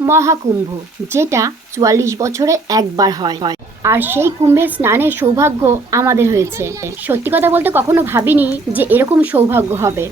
মহাকুম্ভ, যেটা চুয়াল্লিশ বছরে একবার হয়। আর সেই কুম্ভের স্নানের সৌভাগ্য আমাদের হয়েছে। সত্যি কথা বলতে কখনো ভাবিনি যে এরকম সৌভাগ্য হবে।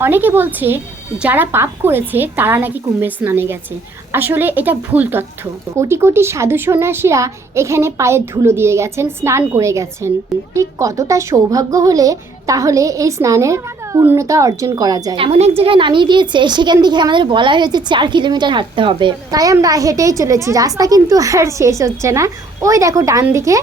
অনেকে বলছে, যারা পাপ করেছে, তারা নাকি কুম্ভের স্নানে গেছে। আসলে এটা ভুল তথ্য। কোটি কোটি সাধু সন্ন্যাসীরা এখানে পায়ে ধুলো দিয়ে গেছেন, স্নান করে গেছেন। ঠিক কতটা সৌভাগ্য হলে তাহলে এই স্নানের পূর্ণতা অর্জন করা যায়। এমন এক জায়গায় নামিয়ে দিয়েছে, সেখান থেকে আমাদের বলা হয়েছে চার কিলোমিটার হাঁটতে হবে। তাই আমরা হেঁটেই চলেছি। রাস্তা কিন্তু আর শেষ হচ্ছে না। ওই দেখো, ডান দিকে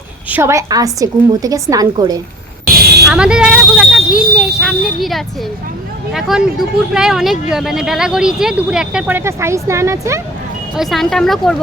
সবাই আসছে কুম্ভ থেকে স্নান করে। আমাদের জায়গায় খুব একটা ভিড় নেই, সামনে ভিড় আছে। এখন দুপুর প্রায় অনেক মানে বেলা গড়িয়েছে, দুপুর একটার পরে একটা সাই স্নান আছে। ওই স্নানটা আমরা করব।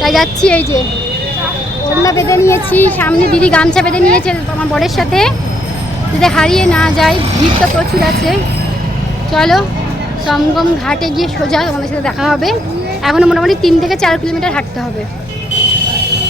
তাই যাচ্ছি এই যে। ওড়না বেঁধে নিয়েছি, সামনে দিদি গামছা বেঁধে নিয়েছে আমার বরের সাথে। যাতে হারিয়ে না যায় ভিড় তো প্রচুর আছে। চলো, সঙ্গম ঘাটে গিয়ে সোজা তোমাদের সাথে দেখা হবে। এখনও মোটামুটি তিন থেকে চার কিলোমিটার হাঁটতে হবে।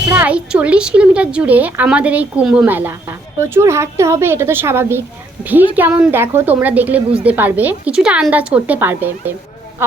প্রায় চল্লিশ কিলোমিটার জুড়ে আমাদের এই কুম্ভ মেলা। প্রচুর হাঁটতে হবে, এটা তো স্বাভাবিক। ভিড় কেমন দেখো, তোমরা দেখলে বুঝতে পারবে। কিছুটা আন্দাজ করতে পারবে।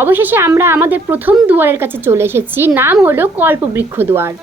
অবশেষে আমরা আমাদের প্রথম দুয়ারের কাছে চলে এসেছি। নাম হলো কল্পবৃক্ষ দুয়ার।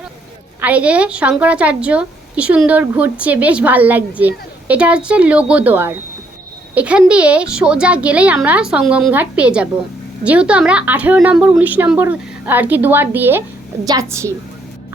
আর এই যে শঙ্করাচার্য, কি সুন্দর ঘুরছে, বেশ ভালো লাগছে। এটা হচ্ছে লোগো দোয়ার। এখান দিয়ে সোজা গেলেই আমরা সঙ্গমঘাট পেয়ে যাব। যেহেতু আমরা আঠেরো নম্বর, উনিশ নম্বর আর কি দুয়ার দিয়ে যাচ্ছি।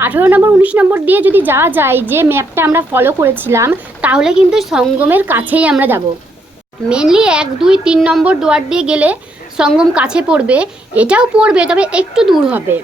আঠেরো নম্বর, উনিশ নম্বর দিয়ে যদি যাওয়া যায়, যে ম্যাপটা আমরা ফলো করেছিলাম, তাহলে কিন্তু সঙ্গমের কাছেই আমরা যাব। মেনলি এক, দুই, তিন নম্বর দুয়ার দিয়ে গেলে সঙ্গম কাছে পড়বে। এটাও পড়বে, তবে একটু দূর হবে।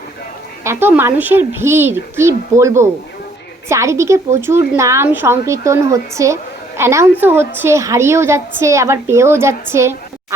এত মানুষের ভিড়, কি বলব? চারিদিকে প্রচুর নাম সংকীর্তন হচ্ছে। অ্যানাউন্সও হচ্ছে, হারিয়েও যাচ্ছে, আবার পেয়েও যাচ্ছে।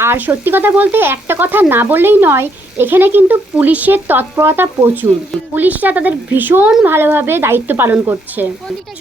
আর সত্যি কথা বলতে একটা কথা না বললেই নয়, এখানে কিন্তু পুলিশের তৎপরতা প্রচুর। পুলিশরা তাদের ভীষণ ভালোভাবে দায়িত্ব পালন করছে।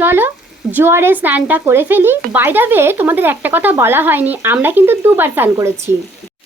চলো, জোয়ারে স্নানটা করে ফেলি। বাইদাবে তোমাদের একটা কথা বলা হয়নি, আমরা কিন্তু দুবার স্নান করেছি।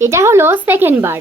এটা হলো সেকেন্ড বার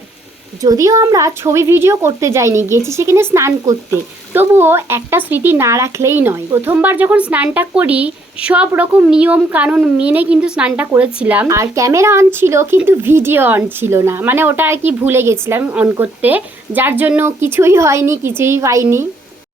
যদিও আমরা ছবি ভিডিও করতে যাইনি, গেছি সেখানে স্নান করতে। তবুও একটা স্মৃতি না রাখলেই নয়। প্রথমবার যখন স্নানটা করি, সব রকম নিয়ম কানুন মেনে কিন্তু স্নানটা করেছিলাম। আর ক্যামেরা অন ছিল, কিন্তু ভিডিও অন ছিল না। মানে ওটা আর কি ভুলে গেছিলাম অন করতে। যার জন্য কিছুই হয়নি, কিছুই পাইনি।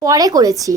পরে করেছি।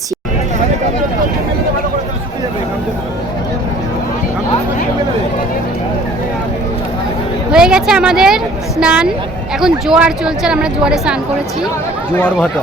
হয়ে গেছে আমাদের স্নান। এখন জোয়ার চলছে আর আমরা জোয়ারে স্নান করেছি। জোয়ার ভাটা।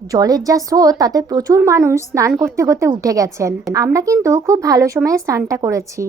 জলের যা স্রোত তাতে প্রচুর মানুষ স্নান করতে করতে উঠে গেছেন। আমরা কিন্তু খুব ভালো সময়ে স্নানটা করেছি।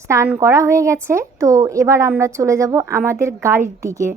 স্নান করা হয়ে গেছে তো এবার আমরা চলে যাব আমাদের গাড়ির দিকে।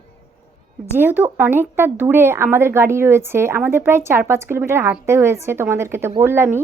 যেহেতু অনেকটা দূরে আমাদের গাড়ি রয়েছে আমাদের প্রায় চার পাঁচ কিলোমিটার হাঁটতে হয়েছে তোমাদেরকে তো বললামই।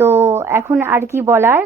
তো এখন আর কি বলার?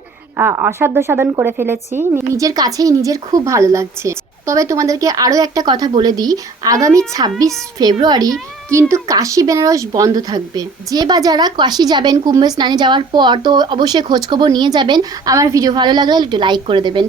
অসাধ্য সাধন করে ফেলেছি। নিজের কাছেই নিজের খুব ভালো লাগছে। তবে তোমাদেরকে আরও একটা কথা বলে দিই, আগামী ছাব্বিশ ফেব্রুয়ারি কিন্তু কাশি, বেনারস বন্ধ থাকবে। যে বা যারা কাশি যাবেন, কুম্ভ স্নানে যাওয়ার পর, তো অবশ্যই খোঁজখবর নিয়ে যাবেন। আমার ভিডিও ভালো লাগলে একটু লাইক করে দেবেন।